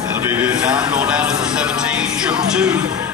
That'll be a good time. Going down to the 17, triple two.